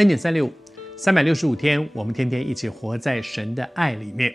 恩典三六五，三百六十五天，我们天天一起活在神的爱里面。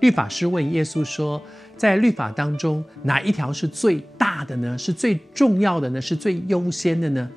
律法师问耶稣说：“在律法当中，哪一条是最大的呢？是最重要的呢？是最优先的呢？”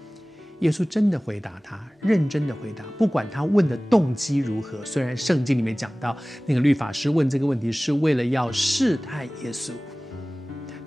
耶稣真的回答他，认真的回答，不管他问的动机如何。虽然圣经里面讲到那个律法师问这个问题是为了要试探耶稣，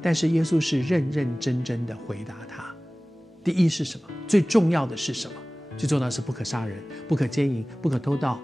但是耶稣是认认真真的回答他。第一是什么？最重要的是什么？最重要的是不可杀人，不可奸淫，不可偷盗，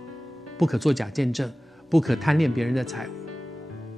不可作假见证，不可贪恋别人的财物。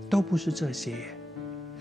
都不是这些，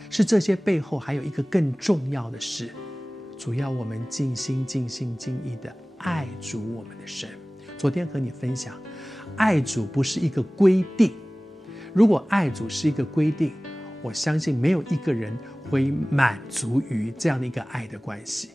是这些背后还有一个更重要的事。主要我们尽心、尽心、尽意的爱主我们的神。昨天和你分享，爱主不是一个规定。如果爱主是一个规定，我相信没有一个人会满足于这样的一个爱的关系。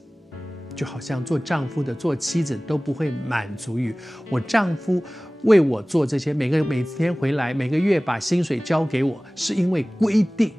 就好像做丈夫的、做妻子都不会满足于我丈夫为我做这些，每个每天回来，每个月把薪水交给我，是因为规定，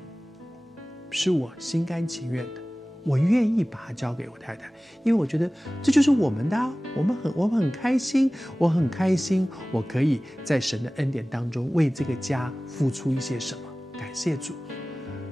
是我心甘情愿的。我愿意把它交给我太太，因为我觉得这就是我们的啊，我们很我们很开心，我很开心，我可以在神的恩典当中为这个家付出一些什么。感谢主，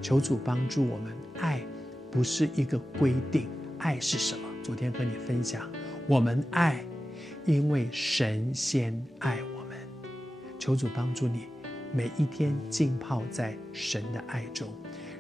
求主帮助我们。爱不是一个规定，爱是什么？昨天和你分享，我们爱，因为神先爱我们。求主帮助你，每一天浸泡在神的爱中。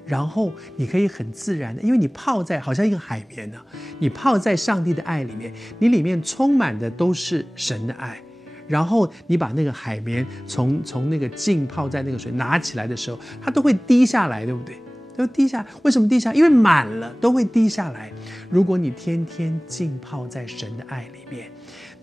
然后你可以很自然的，因为你泡在好像一个海绵呢，你泡在上帝的爱里面，你里面充满的都是神的爱。然后你把那个海绵从从那个浸泡在那个水拿起来的时候，它都会滴下来，对不对？都滴下。为什么滴下？因为满了都会滴下来。如果你天天浸泡在神的爱里面。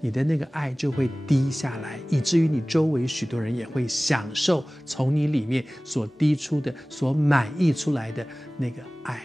你的那个爱就会滴下来，以至于你周围许多人也会享受从你里面所滴出的、所满溢出来的那个爱。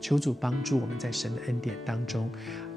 求主帮助我们在神的恩典当中，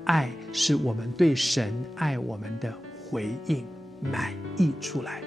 爱是我们对神爱我们的回应，满溢出来。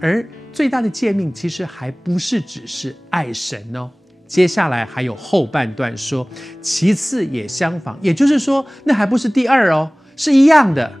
而最大的诫命其实还不是只是爱神哦，接下来还有后半段说，其次也相仿，也就是说，那还不是第二哦，是一样的。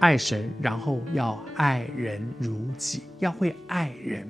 爱神，然后要爱人如己，要会爱人。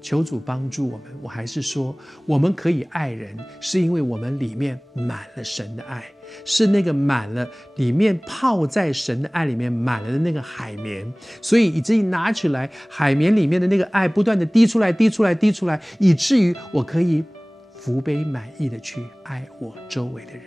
求主帮助我们。我还是说，我们可以爱人，是因为我们里面满了神的爱，是那个满了里面泡在神的爱里面满了的那个海绵，所以以至于拿起来，海绵里面的那个爱不断的滴出来，滴出来，滴出来，以至于我可以福杯满溢的去爱我周围的人。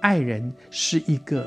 爱人是一个。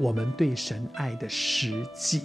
我们对神爱的实际，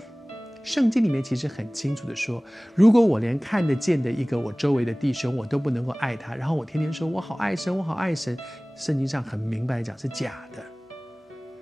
圣经里面其实很清楚的说，如果我连看得见的一个我周围的弟兄，我都不能够爱他，然后我天天说我好爱神，我好爱神，圣经上很明白讲是假的。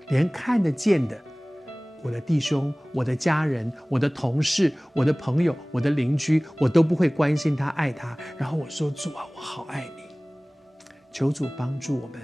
连看得见的我的弟兄、我的家人、我的同事、我的朋友、我的邻居，我都不会关心他、爱他，然后我说主啊，我好爱你，求主帮助我们，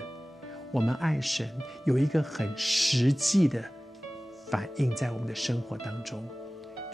我们爱神有一个很实际的。反映在我们的生活当中，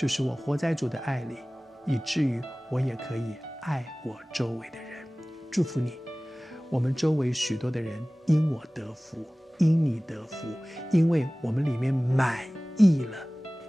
就是我活在主的爱里，以至于我也可以爱我周围的人。祝福你，我们周围许多的人因我得福，因你得福，因为我们里面满意了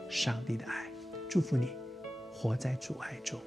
上帝的爱。祝福你，活在主爱中。